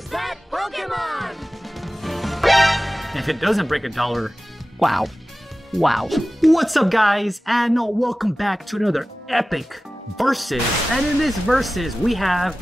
Who's that Pokemon? If it doesn't break a dollar, Wow. Wow. What's up, guys? And welcome back to another epic versus. And in this versus, we have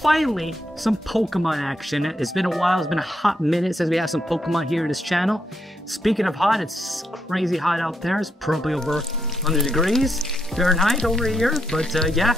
finally some Pokemon action. It's been a while, it's been a hot minute since we have some Pokemon here in this channel. Speaking of hot, it's crazy hot out there. It's probably over 100 degrees Fahrenheit over here. But uh, yeah,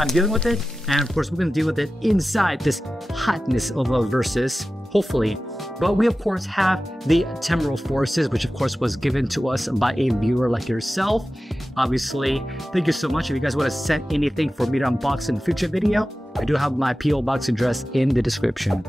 I'm dealing with it. And of course, we're going to deal with it inside this hotness of a versus hopefully. But we of course have the Temporal Forces, which of course was given to us by a viewer like yourself. Obviously, thank you so much. If you guys want to send anything for me to unbox in a future video, I do have my PO box address in the description.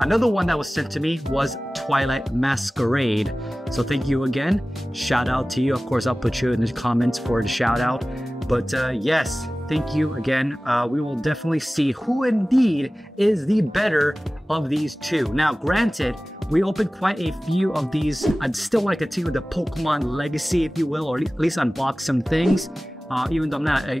Another one that was sent to me was Twilight Masquerade. So thank you again. Shout out to you. Of course, I'll put you in the comments for the shout out. But uh, yes, thank you again. Uh, we will definitely see who indeed is the better of these two. Now, granted, we opened quite a few of these. I'd still like to continue the Pokemon legacy, if you will, or at least unbox some things. Uh, even though I'm not uh,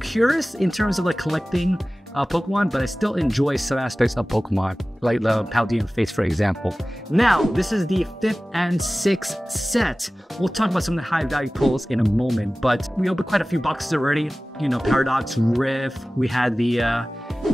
curious in terms of like collecting uh, Pokemon, but I still enjoy some aspects of Pokemon, like the Paldean Fates, for example. Now, this is the fifth and sixth set. We'll talk about some of the high value pulls in a moment, but we opened quite a few boxes already. You know, Paradox, Rift, we had the uh,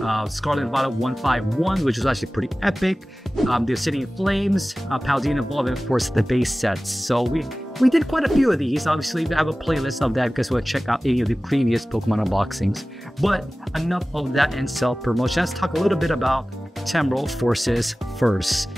uh, Scarlet Violet 151, which was actually pretty epic. Um, the Obsidian Flames, uh, Paldean Evolve, and of course the base sets. So we we did quite a few of these. Obviously, we have a playlist of that because we'll check out any of the previous Pokemon unboxings. But enough of that and self promotion. Let's talk a little bit about Temporal Forces first.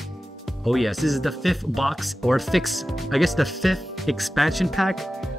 Oh yes, this is the fifth box or fix, I guess the fifth expansion pack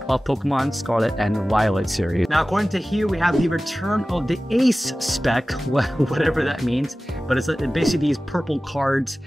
of Pokemon Scarlet and Violet series. Now, according to here, we have the return of the Ace spec, whatever that means. But it's basically these purple cards,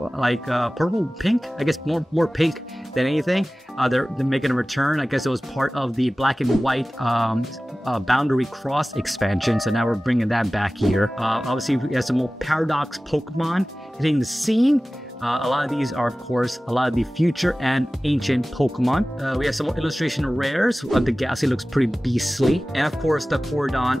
like uh, purple, pink. I guess more more pink than anything. Uh, they're, they're making a return. I guess it was part of the Black and White um, uh, Boundary Cross expansion. So now we're bringing that back here. Uh, obviously, we have some more Paradox Pokemon hitting the scene. Uh, a lot of these are, of course, a lot of the future and ancient Pokemon. Uh, we have some illustration rares. Uh, the Galaxy looks pretty beastly. And of course, the Cordon.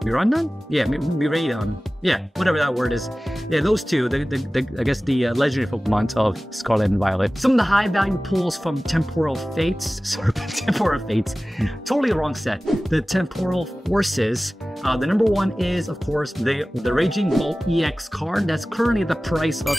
Mirandon? Yeah, Miraidon. Yeah, whatever that word is. Yeah, those two. The, the, the I guess the uh, legendary Pokemon of Scarlet and Violet. Some of the high value pulls from Temporal Fates. Sorry, Temporal Fates. totally wrong set. The Temporal Forces. Uh, the number one is, of course, the, the Raging Bolt EX card. That's currently at the price of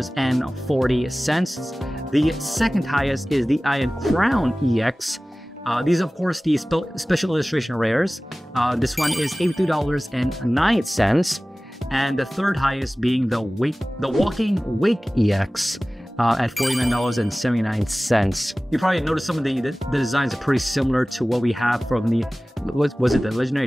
$87.40. The second highest is the Iron Crown EX. Uh, these, of course, the spe special illustration rares. Uh, this one is $82.09. And the third highest being the Wake, the Walking Wake EX uh, at $49.79. You probably noticed some of the, the, the designs are pretty similar to what we have from the, was, was it the Legendary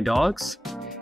Dogs?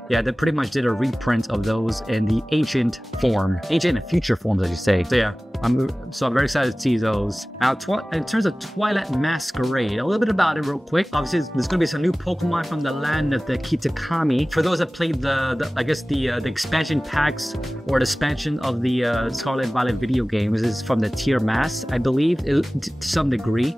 Yeah, they pretty much did a reprint of those in the ancient form, ancient and future forms, as you say. So yeah, I'm so I'm very excited to see those. Now, in terms of Twilight Masquerade, a little bit about it real quick. Obviously, there's going to be some new Pokemon from the land of the Kitakami. For those that played the, the I guess the uh, the expansion packs or the expansion of the uh, Scarlet Violet video games is from the Teal Mask, I believe, it, to some degree.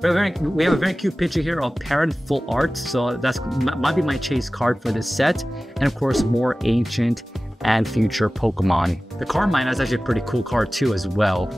Very, we have a very cute picture here of Perrin Full Art, so that's might be my chase card for this set, and of course more ancient and future Pokemon. The Carmine is actually a pretty cool card too as well.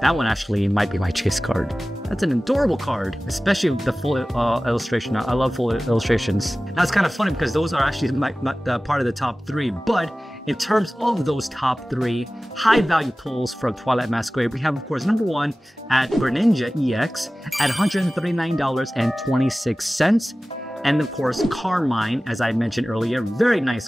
That one actually might be my chase card. That's an adorable card, especially the full uh, illustration. I love full illustrations. Now it's kind of funny because those are actually my, my, uh, part of the top three, but in terms of those top three high value pulls from Twilight Masquerade, we have of course number one at Greninja EX at $139.26. And of course, Carmine, as I mentioned earlier, very nice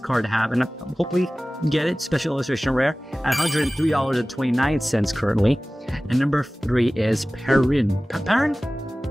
card to have, and hopefully get it, special illustration rare, at $103.29 currently. And number three is Perrin. Perrin?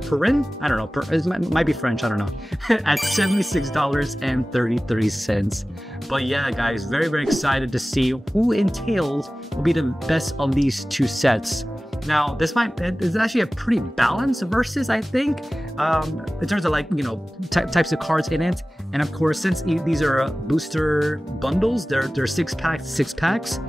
Perrin? I don't know. Per, it might be French. I don't know. at $76.33. But yeah, guys, very, very excited to see who entails will be the best of these two sets. Now, this might is actually a pretty balanced versus, I think, um, in terms of like you know types of cards in it. And of course, since these are uh, booster bundles, they're they're six packs, six packs.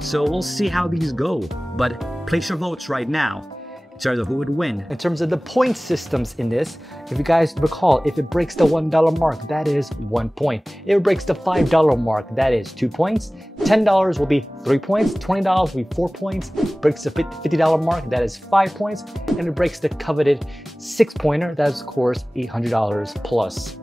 So we'll see how these go. But place your votes right now. In terms of who would win. In terms of the point systems in this, if you guys recall, if it breaks the $1 mark, that is one point. If it breaks the $5 mark, that is two points. $10 will be three points. $20 will be four points. Breaks the $50 mark, that is five points. And it breaks the coveted six pointer, that is of course $800 plus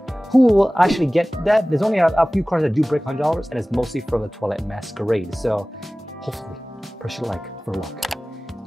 who will actually get that? There's only a, a few cards that do break $100 and it's mostly from the Twilight Masquerade. So hopefully, press your like for luck.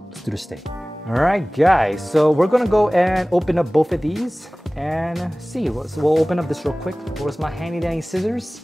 Let's do this thing. All right, guys. So we're gonna go and open up both of these and see. So we'll open up this real quick. Where's my handy dandy scissors?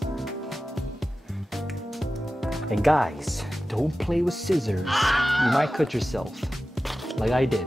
And guys, don't play with scissors. You might cut yourself, like I did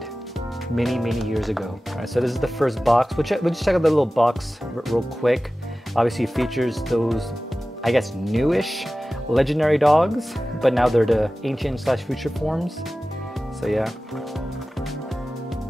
many, many years ago. All right, so this is the first box. We'll, check, we'll just check out the little box real quick. Obviously features those, I guess, newish legendary dogs, but now they're the ancient slash future forms. So yeah.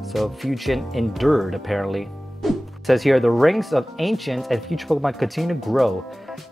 So Fusion endured apparently. It says here the ranks of ancient and future Pokemon continue to grow.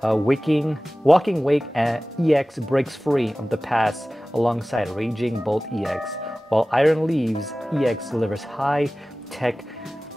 Uh, waking, walking Wake and EX breaks free of the past alongside Raging Bolt EX while Iron Leaves EX delivers high-tech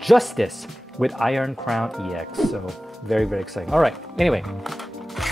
justice with Iron Crown EX. So very, very exciting. All right, anyway,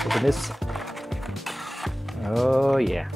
open this. Oh yeah.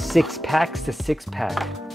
Six packs to six pack.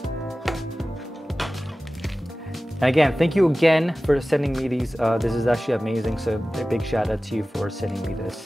And again, thank you again for sending me these. Uh, this is actually amazing. So a big shout out to you for sending me this.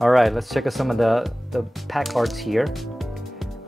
All right, let's check out some of the, the pack arts here.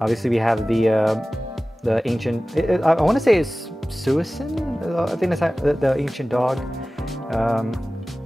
Obviously, we have the uh, the ancient. It, it, I, I want to say it's Suicune. Uh, I think that's the, the ancient dog. Um,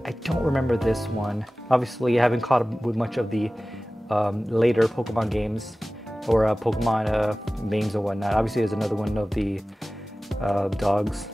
I don't remember this one. Obviously, I haven't caught up with much of the um, later Pokemon games or uh, Pokemon uh, names or whatnot. Obviously, there's another one of the uh, dogs,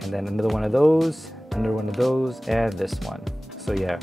and then another one of those, another one of those, and this one. So yeah.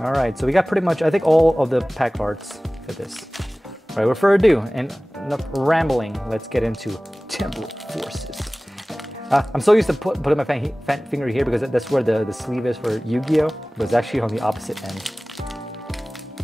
All right, so we got pretty much, I think, all of the pack arts for this. All right, without further ado, and enough rambling, let's get into Temporal Forces. Uh, I'm so used to put, putting my finger here because that's where the, the sleeve is for Yu-Gi-Oh! But it's actually on the opposite end.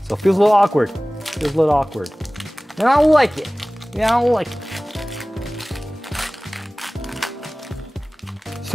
So it feels a little awkward. Feels a little awkward. And I don't like it. Yeah, I don't like it.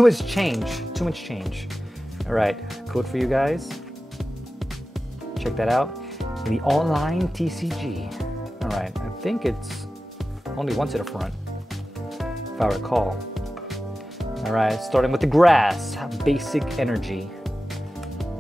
Too much change. Too much change. All right, code for you guys. Check that out. The online TCG. All right, I think it's only one to the front, if I recall. All right, starting with the grass, basic energy.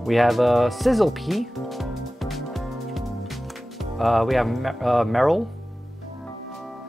We have a uh, Sizzlipede. Uh, we have uh, Marill.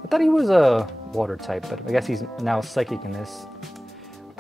I thought he was a water type, but I guess he's now psychic in this.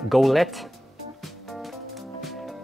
Golett.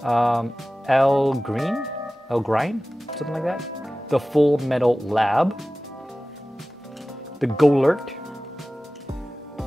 Um, L Green, L Green, something like that. The Full Metal Lab the Golurk,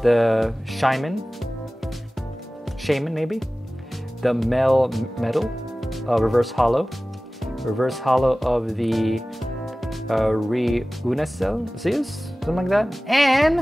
the Shaman, Shaman maybe, the Mel Metal, uh, Reverse Hollow, Reverse Hollow of the uh, Reunacell, Zeus, something like that, and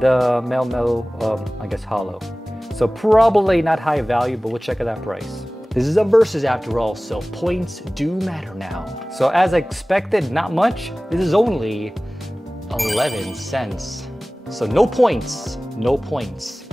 the Mel Mel, um, I guess Hollow. So probably not high value, but we'll check out that price. This is a versus after all, so points do matter now. So as expected, not much. This is only 11 cents. So no points, no points.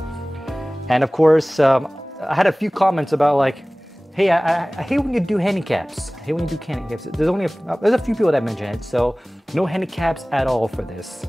And of course, um, I had a few comments about like, hey, I, I, hate when you do handicaps. I hate when you do handicaps. There's only a, there's a few people that mention it, so no handicaps at all for this,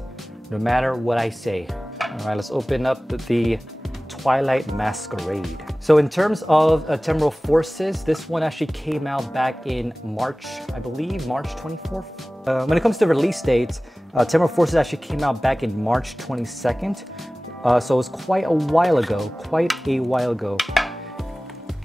no matter what I say. All right, let's open up the Twilight Masquerade. So in terms of uh, Temporal Forces, this one actually came out back in March, I believe, March 24th. Uh, when it comes to release dates, uh, Temporal Forces actually came out back in March 22nd. Uh, so it was quite a while ago, quite a while ago.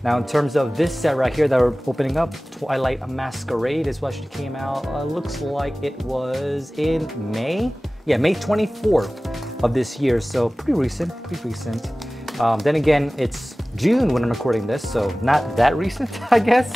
Now in terms of this set right here that we're opening up, Twilight Masquerade is what actually came out. Uh, looks like it was in May. Yeah, May 24th of this year. So pretty recent, pretty recent. Um, then again, it's June when I'm recording this, so not that recent, I guess.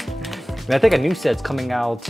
And I think a new set's coming out,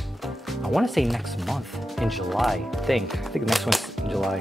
I want to say next month in July, I think. I think the next one's in July.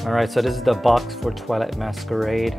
All right, so this is the box for Twilight Masquerade.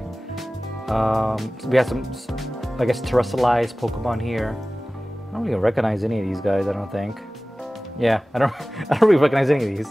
Um, we have some, I guess, terrestrialized Pokemon here. I don't really recognize any of these guys, I don't think. Yeah, I don't, I don't really recognize any of these.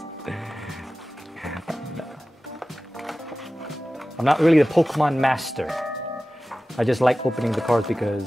I'm not really the Pokemon master. I just like opening the cards because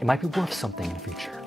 it might be worth something in the future.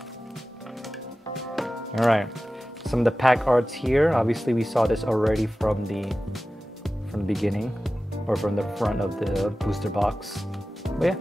All right, some of the pack arts here. Obviously, we saw this already from the from the beginning or from the front of the booster box. But yeah,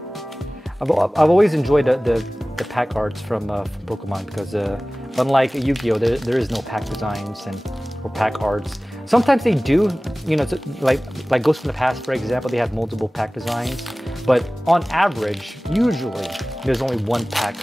I've, I've always enjoyed the, the, the pack arts from, uh, Pokemon because uh, unlike Yu-Gi-Oh, there, there is no pack designs and or pack arts. Sometimes they do, you know, like like Ghost from the Past, for example, they have multiple pack designs. But on average, usually there's only one pack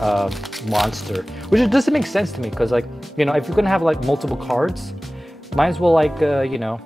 uh, monster, which doesn't make sense to me because like, you know, if you're gonna have like multiple cards, might as well like, uh, you know,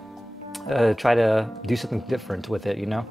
uh, try to do something different with it, you know?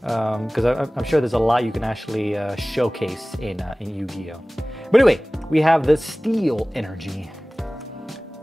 Because um, I'm sure there's a lot you can actually uh, showcase in, uh, in Yu-Gi-Oh! But anyway, we have the Steel Energy,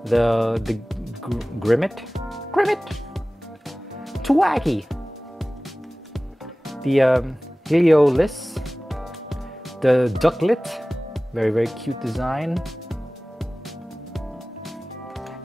the, the gr Grimmet, Grimmet, Twaggy, the um, Heliolisk, the Ducklett, very, very cute design.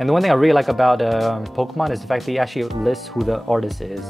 And the one thing I really like about um, Pokemon is the fact that he actually lists who the artist is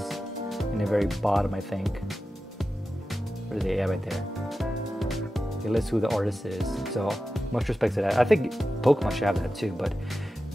in the very bottom, I think. Where is it? Yeah, right there. He lists who the artist is. So much respect to that. I think Pokemon should have that too, but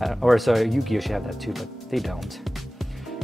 uh, or sorry, Yu-Gi-Oh should have that too, but they don't.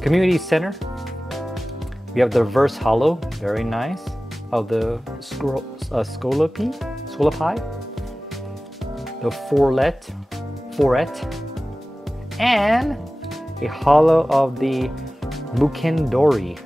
Community Center. We have the reverse hollow, very nice, of the scroll, uh, Scolopy, the Fourlet, Foret, and a hollow of the Mukendori.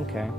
Okay,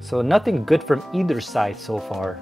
so nothing good from either side so far.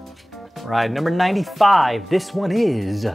Right, number 95, this one is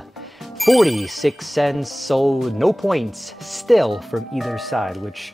46 cents, so no points still from either side, which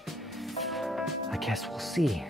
I guess we'll see.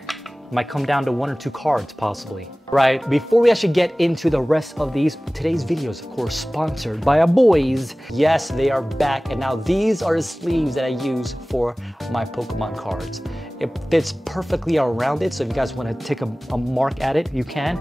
Might come down to one or two cards, possibly. Right, before we actually get into the rest of these, today's video is of course sponsored by our boys. Yes, they are back, and now these are the sleeves that I use for my Pokemon cards. It fits perfectly around it, so if you guys want to take a, a mark at it, you can.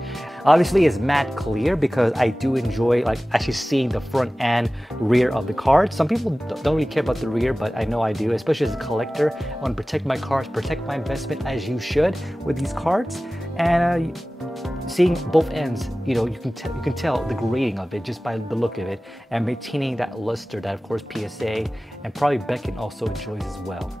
Obviously, it's matte clear because I do enjoy like actually seeing the front and rear of the card. Some people don't really care about the rear, but I know I do, especially as a collector. I want to protect my cards, protect my investment as you should with these cards. And uh, seeing both ends, you know, you can you can tell the grading of it just by the look of it, and maintaining that luster that, of course, PSA and probably Beckett also enjoys as well.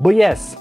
But yes,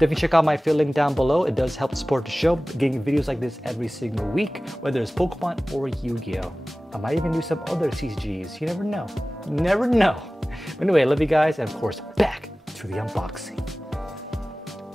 Definitely check out my affiliate link down below. It does help support the show, getting videos like this every single week, whether it's Pokemon or Yu-Gi-Oh! I might even do some other CCGs. You never know. Never know. But anyway, I love you guys, and of course, back to the unboxing.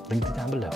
Link down below.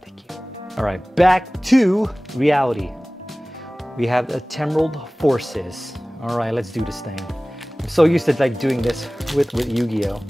Thank you. All right, back to reality. We have the Temerald Forces. All right, let's do this thing. I'm so used to like doing this with, with Yu-Gi-Oh!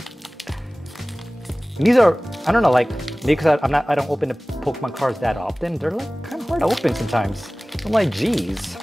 These are, I don't know, like because I'm not, I don't open the Pokemon cards that often. They're like kind of hard to open sometimes. I'm like, geez.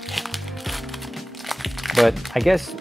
But I guess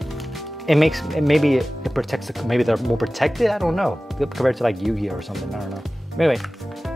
it makes it maybe it protects. Maybe they're more protected. I don't know compared to like Yu-Gi-Oh or something. I don't know. Anyway,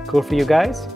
cool for you guys.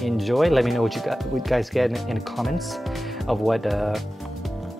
Enjoy. Let me know what you got. What you guys get in, in the comments of what uh,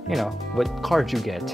you know what cards you get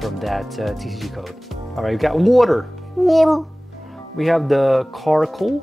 from that uh, TCG code. All right, we got water. Water. We have the Carkol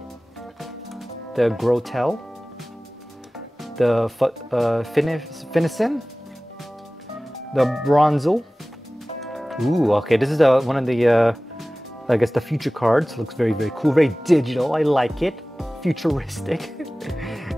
the Grotle, the uh, Finizen, the Bronzor. Ooh, okay, this is the, one of the, uh, I guess the future cards. Looks very, very cool, very digital. I like it. Futuristic.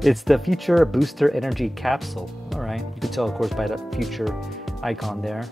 it's the Future Booster Energy Capsule. All right, you can tell, of course, by the future icon there.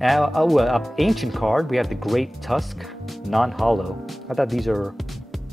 Uh, oh, uh, ancient card. We have the Great Tusk, non-hollow. I thought these are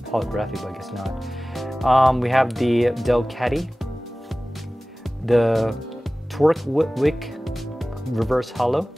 holographic, but I guess not. Um, we have the Delcatty, the Torque-Wick reverse hollow,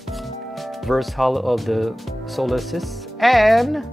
reverse hollow of the Solosis, and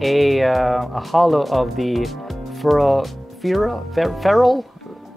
a, uh, a hollow of the Fera, Fera, Fer, Feral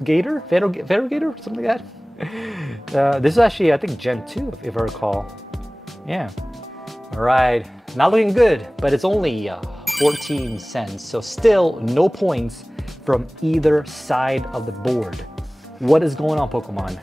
Gator, Feral, Feraligatr, something like that. Uh, this is actually, I think, Gen 2, if, if I recall. Yeah. All right, not looking good, but it's only uh, 14 cents. So still no points from either side of the board. What is going on, Pokemon?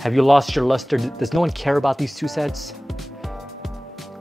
Have you lost your luster? Does no one care about these two sets?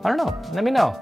I don't know. Let me know.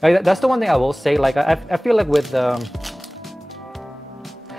That's the one thing I will say. Like I, I feel like with um,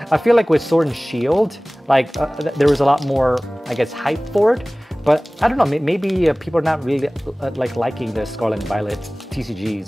I feel like with Sword and Shield, like uh, th- there was a lot more, I guess, hype for it. But I don't know, maybe uh, people are not really uh, like liking the Scarlet and Violet TCGs.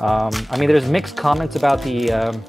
Um, I mean, there's mixed comments about the um,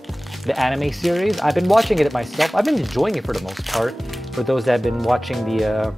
the anime series. I've been watching it myself. I've been enjoying it for the most part. For those that have been watching the uh,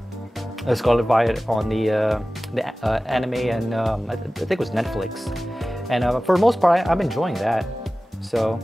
uh, Scarlet Violet on the uh, the uh, anime and um, I, th- I think it was Netflix, and for the most part, I, I'm enjoying that. So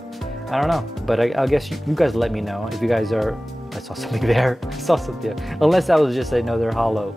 I don't know, but I, I guess you, you guys let me know if you guys are. I saw something there. I saw something. Unless that was just another hollow.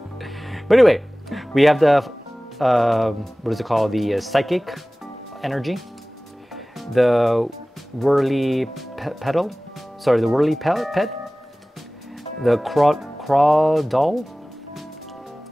But anyway, we have the um, what is it called? The uh, psychic energy, the whirly pe- petal. Sorry, the whirly pe- pet, the craw doll.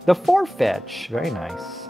the forfetch. Very nice.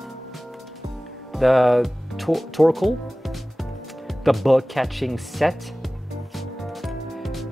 The tor- torkoal, the bug catching set,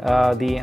uh, the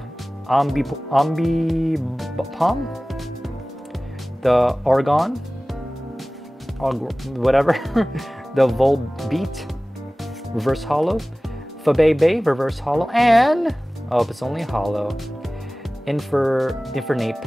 ambi ambi palm, the argon, Arg- whatever, the Volbeat, reverse hollow, Fabebe, reverse hollow, and oh, it's only hollow, Infer Infernape,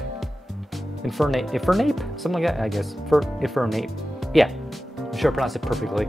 Infernape, Infernape, something like that, I guess. For Infernape, yeah, I'm sure I pronounced it perfectly.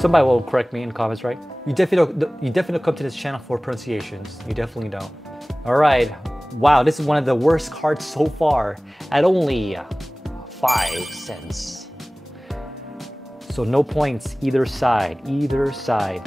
Somebody will correct me in the comments, right? You definitely don't, you definitely come to this channel for pronunciations. You definitely don't. All right. Wow, this is one of the worst cards so far at only five cents. So no points either side, either side.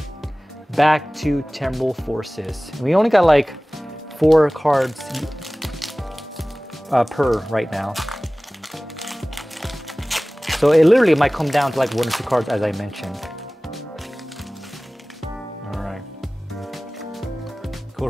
Back to Temporal Forces. And we only got like four cards uh, per right now. So it literally might come down to like one or two cards as I mentioned.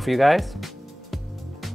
For you guys.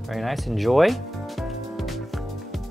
Very nice. Enjoy.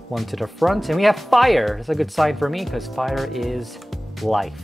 One to the front. And we have fire. That's a good sign for me because fire is life.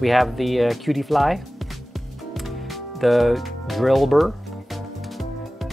We have the uh, Cutiefly, the drillbur,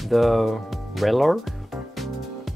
the reeler,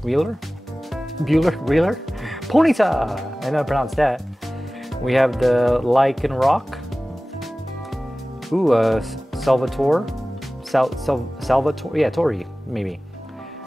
reeler, Bueller, reeler, Ponyta. I know how to pronounce that. We have the Lycanroc. Ooh, uh, Salvatore, Sal, Sal, Salvatore, yeah, Tori, maybe.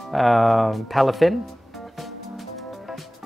Um, Palafin.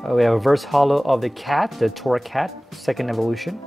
Oh, we have a reverse hollow of the cat, the Tora cat, second evolution.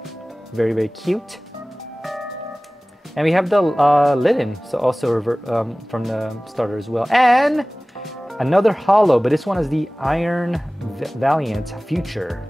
Very, very cute. And we have the uh, Linen, so also um, from the starter as well. And another hollow, but this one is the Iron Valiant Future.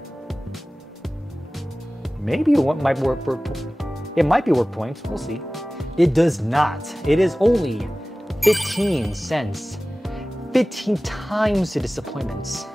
Maybe it might work. For, it might be worth points. We'll see. It does not. It is only 15 cents. 15 times the disappointments.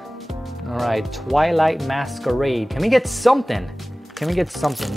All right, Twilight Masquerade. Can we get something? Can we get something?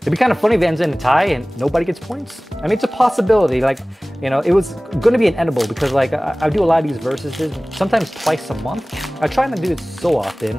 It'd be kind of funny if it ends in a tie and nobody gets points. I mean, it's a possibility. Like, you know, it was going to be an edible because, like, I, I do a lot of these verses sometimes twice a month. I try not to do it so often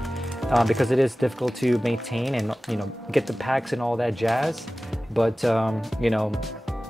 um, because it is difficult to maintain and, you know, get the packs and all that jazz. But, um, you know,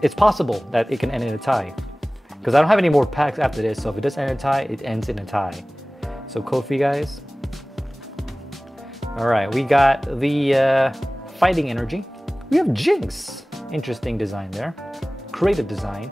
it's possible that it can end in a tie because I don't have any more packs after this. So if it does end in a tie, it ends in a tie. So Kofi, guys. All right, we got the uh, fighting energy. We have Jynx. Interesting design there. Creative design.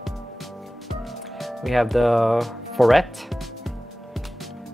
We have the Foret,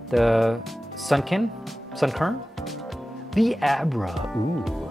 the Sunken, Sunkern, the Abra. Ooh.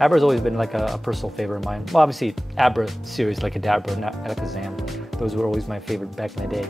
Abra's always been like a, a, personal favorite of mine. Well, obviously, Abra series like a Dabra, not Alakazam. Those were always my favorite back in the day.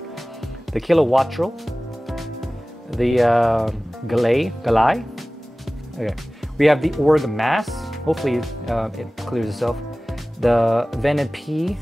The Kilowattrel, the uh, Galay, Galai. Okay. We have the Org Mass. Hopefully, uh, it clears itself. The Venipede.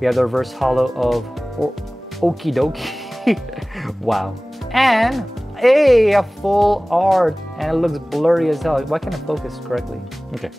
We have the reverse hollow of o- Okie Dokie. wow. And hey, a full art, and it looks blurry as hell. Why can't I focus correctly? Okay.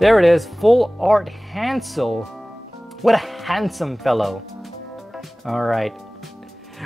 There it is. Full art Hansel. What a handsome fellow. All right.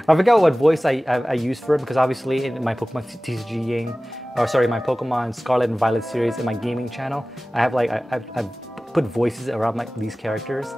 I forgot what voice I, I, I used for it because obviously in my Pokemon TCG game, or sorry, my Pokemon Scarlet and Violet series in my gaming channel, I have like I, I've, I've put voices around like these characters,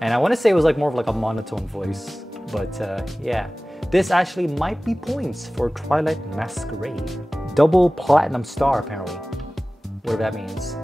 and I want to say it was like more of like a monotone voice, but uh, yeah, this actually might be points for Twilight Masquerade, double platinum star apparently, whatever that means.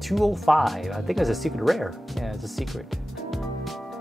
205, I think it's a secret rare. Yeah, it's a secret.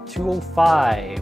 205.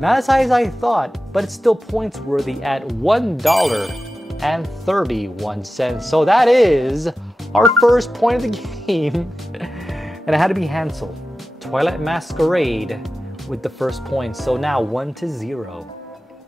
Not as high as I thought, but it's still points worthy at $1.31. So that is our first point of the game. and it had to be Hansel. Twilight Masquerade with the first point. So now one to zero.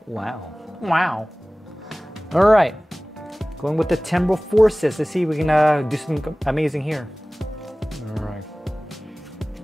Wow. Wow. All right. Going with the Temporal Forces. Let's see if we can uh, do something amazing here. All right.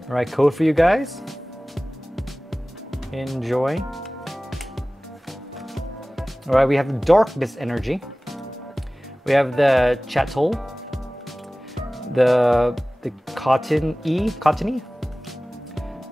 All right, code for you guys. Enjoy. All right, we have Darkness Energy. We have the Chatot. The the Cotton E, Cottony.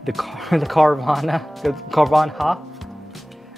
The Car the Carvana, the Carvanha.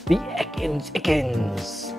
The Ekans, Ekans.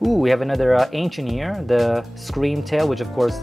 Ooh, we have another uh, ancient here, the Scream Tail, which of course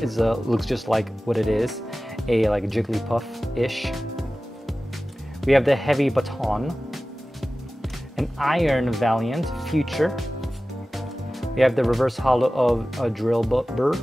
is uh, looks just like what it is, a like Jigglypuff-ish. We have the Heavy Baton, an Iron Valiant Future. We have the Reverse Hollow of a Drill Burr,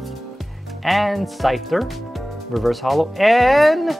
and Scyther, Reverse Hollow, and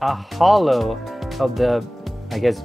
a Hollow of the, I guess,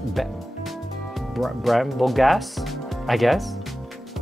Brambleghast, I guess.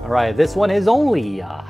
All right, this one is only uh,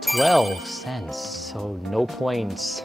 12 cents, so no points.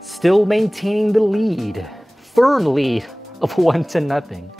Still maintaining the lead, firm lead of one to nothing.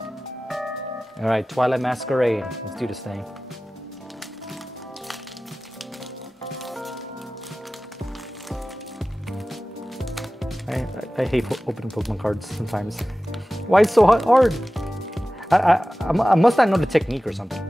All right, Twilight Masquerade. Let's do this thing. I, I hate opening Pokemon cards sometimes. Why it's so hard? I, I, I must not know the technique or something.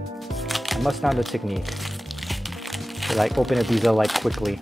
I must not know the technique. To like open it these like quickly.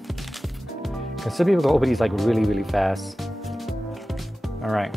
Because some people can open these like really, really fast. Alright.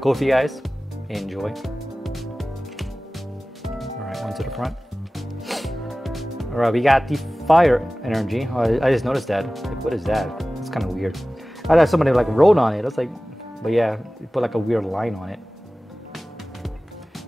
Cool for you guys. Enjoy. Alright, one to the front. Alright, we got the fire energy. Oh, I, I just noticed that. Like, what is that? It's kind of weird. I thought somebody like wrote on it. I was like, but yeah, you put like a weird line on it.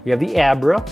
We have the Abra,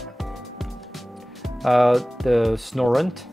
uh, the Snorunt,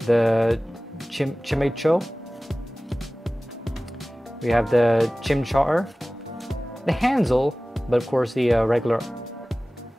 the Chim Chimecho. We have the Chimchar, the Hansel, but of course the uh, regular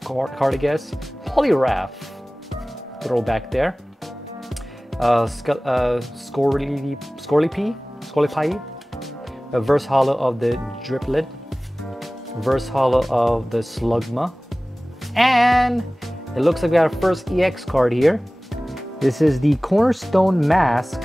card, Cardigas, Poliwrath, throw back there. Uh, Sc uh, Scorly, Scorlipi, Scorlipi, a verse hollow of the Driplet, verse hollow of the Slugma, and it looks like we got our first EX card here. This is the Cornerstone Mask,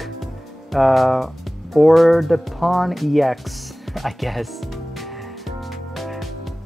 uh, or the Pawn EX, I guess.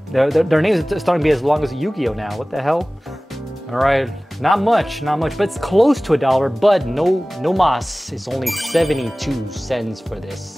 Their, their, their names are starting to be as long as Yu-Gi-Oh now. What the hell? All right, not much, not much, but it's close to a dollar, but no, no mas. It's only 72 cents for this.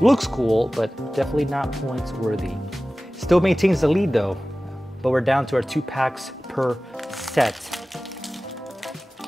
Looks cool, but definitely not points worthy. Still maintains the lead though, but we're down to our two packs per set.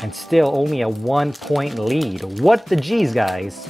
And still only a one point lead. What the G's, guys?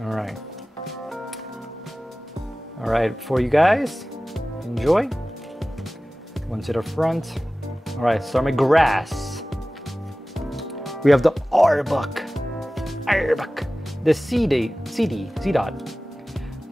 All right. All right, for you guys, enjoy. One to the front. All right, start my grass. We have the Arbok. Arbok. The CD, CD, C-Dot.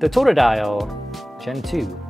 The Totodile, Gen 2.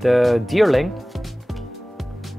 The Deerling.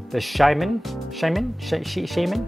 The Shaman, Shaman, Sh Shaman.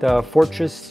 The Fortress,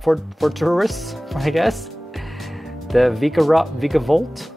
Fort, Forturus, I guess the Vika, Vika Volt.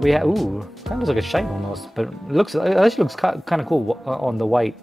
We have, ooh, kind of looks like a shine almost, but it looks, it actually looks kind of cool uh, on the white.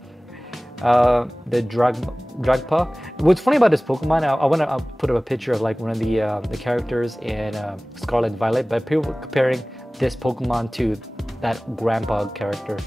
Uh, the Drag, Dragpa. What's funny about this Pokemon, I, I want to put up a picture of like one of the uh, the characters in uh, Scarlet Violet, but people comparing this Pokemon to that Grandpa character.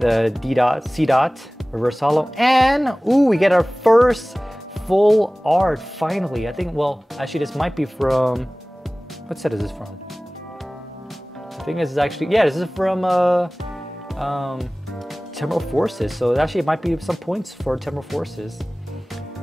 The D dot, C dot, Reverse Hollow, and ooh, we get our first full art, finally. I think, well, actually this might be from, what set is this from? I think this is actually, yeah, this is from uh, um, Temporal Forces. So actually it might be some points for Temporal Forces.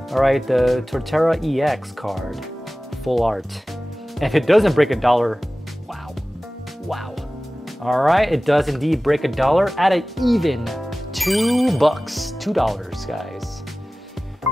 All right, the Torterra EX card, full art. If it doesn't break a dollar, wow, wow. All right, it does indeed break a dollar at an even two bucks, two dollars, guys.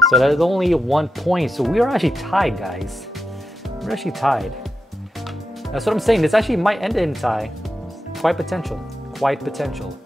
So that is only one point. So we are actually tied, guys. We're actually tied. That's what I'm saying. This actually might end in tie. Quite potential. Quite potential.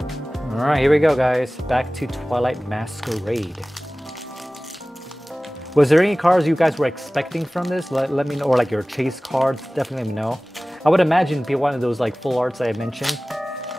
All right, here we go, guys. Back to Twilight Masquerade. Was there any cards you guys were expecting from this? Let, let me know, or like your chase cards, definitely let me know. I would imagine be one of those like full arts I mentioned,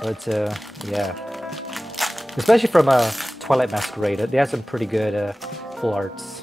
but uh, yeah. Especially from uh, Twilight Masquerade, they have some pretty good uh, full arts.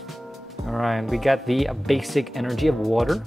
All right, we got the basic energy of water.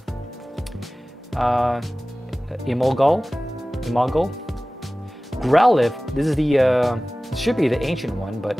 Uh, Emolgal, Emolgal. Growlithe, this is the, uh, should be the ancient one, but,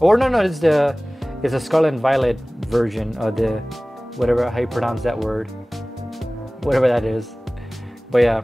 or no, no, it's the, it's a Scarlet and Violet version of the, whatever, how you pronounce that word, whatever that is. But yeah.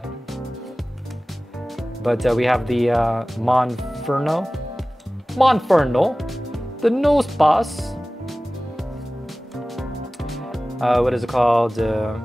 But uh, we have the uh, Monferno, Monferno, the nose boss. Uh, what is it called? Uh,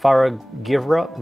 Faragivra,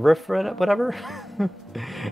whatever.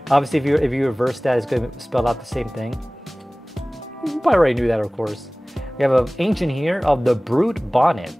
Obviously, if you if you reverse that, it's going to spell out the same thing. You probably already knew that, of course. We have an ancient here of the Brute Bonnet.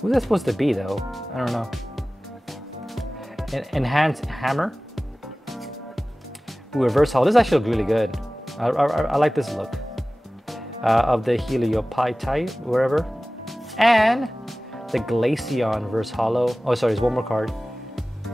Who's that supposed to be, though? I don't know. En enhanced Hammer. Ooh, reverse holo. This actually looks really good. I, I, I like this look. Uh, of the Helioptite, wherever. And the Glaceon reverse Hollow. Oh, sorry, there's one more card.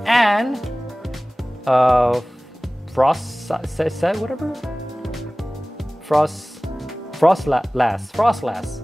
And uh, Frost set, whatever. Frost, Frost la last, Froslass.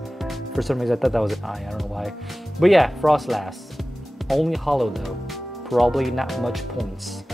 For some reason, I thought that was an I. I don't know why. But yeah, Froslass. Only hollow though. Probably not much points,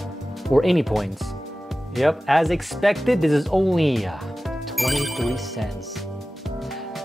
or any points. Yep, as expected, this is only uh, 23 cents.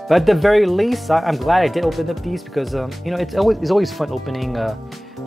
But at the very least, I, am glad I did open up these because um, you know it's always it's always fun opening uh,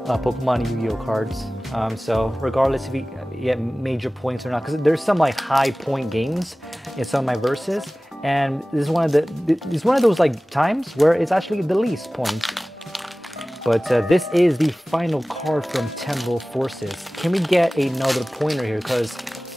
uh, Pokemon Yu-Gi-Oh cards. Um, so regardless if you get major points or not, because there's some like high point games in some of my verses, and this is one of the it's one of those like times where it's actually the least points. But uh, this is the final card from Temporal Forces. Can we get another pointer here? Because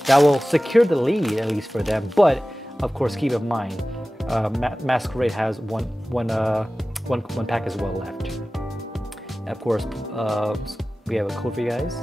that will secure the lead at least for them. But of course, keep in mind uh, Ma Masquerade has one, one, uh, one, one pack as well left. Of course, uh, we have a code for you guys.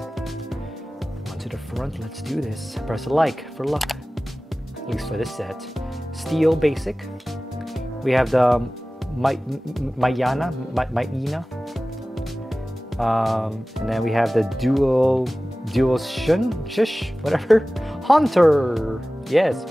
Onto the front, let's do this. Press a like for luck, at least for this set. Steel Basic. We have the My, Mayana, My, Mayina. Um, and then we have the Dual, Dual Shun, Shish, whatever. Hunter! Yes,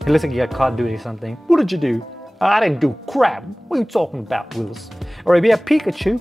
It looks like you got caught doing something. What did you do? I didn't do crap. What are you talking about, Willis? All right, we have Pikachu.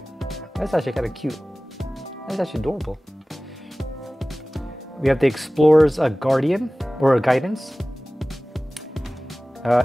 That's actually kind of cute. That's actually adorable. We have the Explorer's uh, Guardian, or a Guidance. Uh,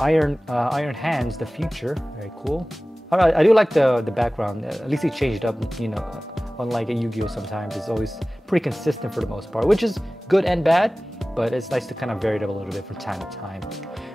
Iron uh, Iron Hands, the future. Very cool. I, I do like the, the background. At least he changed up, you know, unlike a Yu-Gi-Oh! sometimes. It's always pretty consistent for the most part, which is good and bad but it's nice to kind of vary it up a little bit from time to time.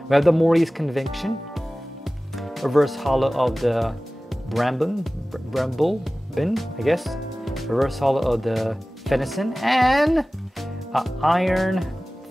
We have the Morty's Conviction, reverse hollow of the Brambin, Bramble Bin, I guess, reverse holo of the Fennekin, and Iron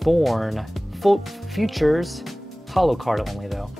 Thorn, Full Futures holo card only though.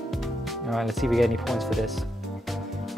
All right, let's see if we get any points for this.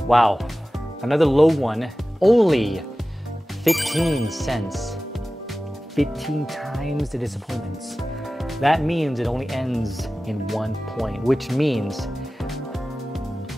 Wow, another low one, only 15 cents. 15 times the disappointments. That means it only ends in one point, which means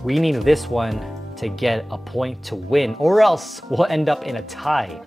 we need this one to get a point to win, or else we'll end up in a tie.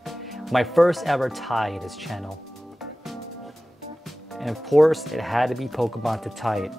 My first ever tie in this channel. And of course, it had to be Pokemon to tie it.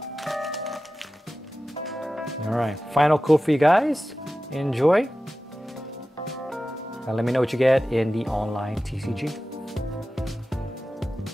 All right, final cool for you guys. Enjoy. Now let me know what you get in the online TCG.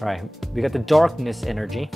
All right, we got the darkness energy,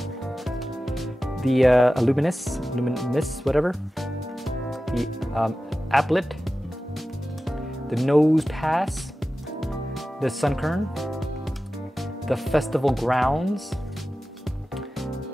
the uh, luminous, luminous, whatever, the um, applet, the nose pass, the sunkern, the festival grounds,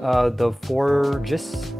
uh, the forges,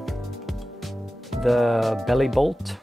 the Bellibolt.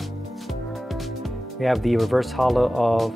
We have the reverse hollow of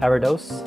Ariados,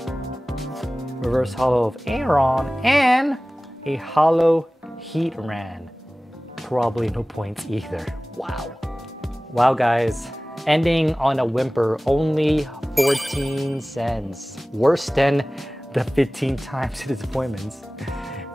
reverse hollow of Aron, and a holo Heatran. Probably no points either. Wow. Wow, guys. Ending on a whimper, only 14 cents. Worse than the 15 times disappointments.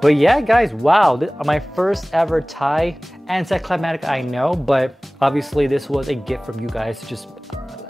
But yeah, guys, wow, my first ever tie anticlimactic, I know, but obviously this was a gift from you guys. Just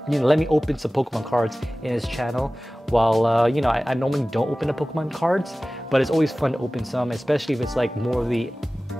you know, let me open some Pokemon cards in his channel. While uh, you know, I, I normally don't open the Pokemon cards, but it's always fun to open some, especially if it's like more of the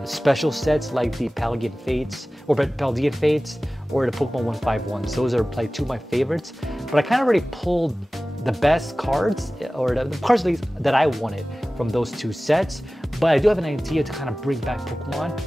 special sets like the Paldean Fates or Paldean Fates or the Pokemon 151. Those are like two of my favorites. But I kind of already pulled the best cards or the, the cards that I wanted from those two sets. But I do have an idea to kind of bring back Pokemon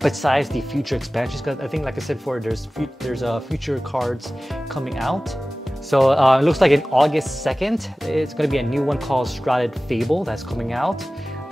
besides the future expansions because I think like I said before there's there's uh, future cards coming out so uh, it looks like in August 2nd it's going to be a new one called Shrouded Fable that's coming out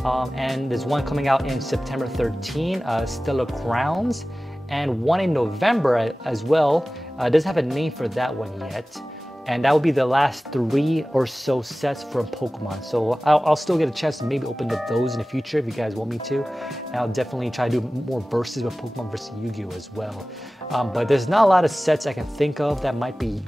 um, and there's one coming out in September 13 uh, Stellar Crowns and one in November as well uh, doesn't have a name for that one yet and that will be the last three or so sets from Pokemon. So I'll, I'll, still get a chance to maybe open up those in the future if you guys want me to. And I'll definitely try to do more verses with Pokemon versus Yu-Gi-Oh as well. Um, but there's not a lot of sets I can think of that might be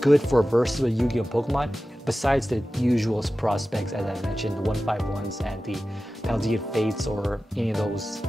good for verses with Yu-Gi-Oh and Pokemon besides the usual prospects as I mentioned, the 151s and the Paldean Fates or any of those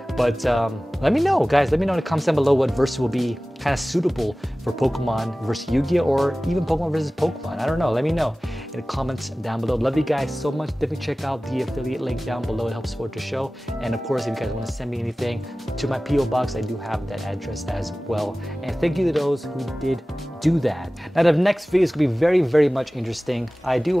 but um, let me know, guys. Let me know in the comments down below what verse will be kind of suitable for Pokemon versus Yu-Gi-Oh! or even Pokemon versus Pokemon. I don't know. Let me know in the comments down below. Love you guys so much. Definitely check out the affiliate link down below. It helps support the show. And of course, if you guys want to send me anything to my P.O. box, I do have that address as well. And thank you to those who did do that. Now, the next video is going to be very, very much interesting. I do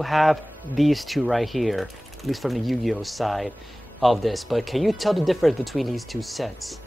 have these two right here, at least from the Yu-Gi-Oh! side of this, but can you tell the difference between these two sets?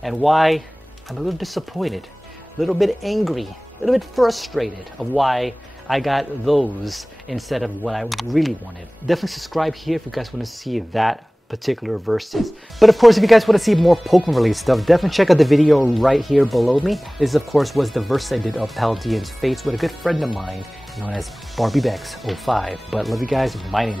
And why I'm a little disappointed, a little bit angry, a little bit frustrated of why I got those instead of what I really wanted. Definitely subscribe here if you guys want to see that particular verses. But of course, if you guys want to see more Pokemon related stuff, definitely check out the video right here below me. This of course was the verse I did of Paldean's Fates with a good friend of mine known as BarbieBex05. But love you guys. My name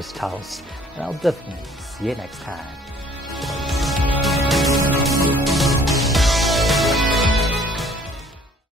is Taos, and I'll definitely see you next time.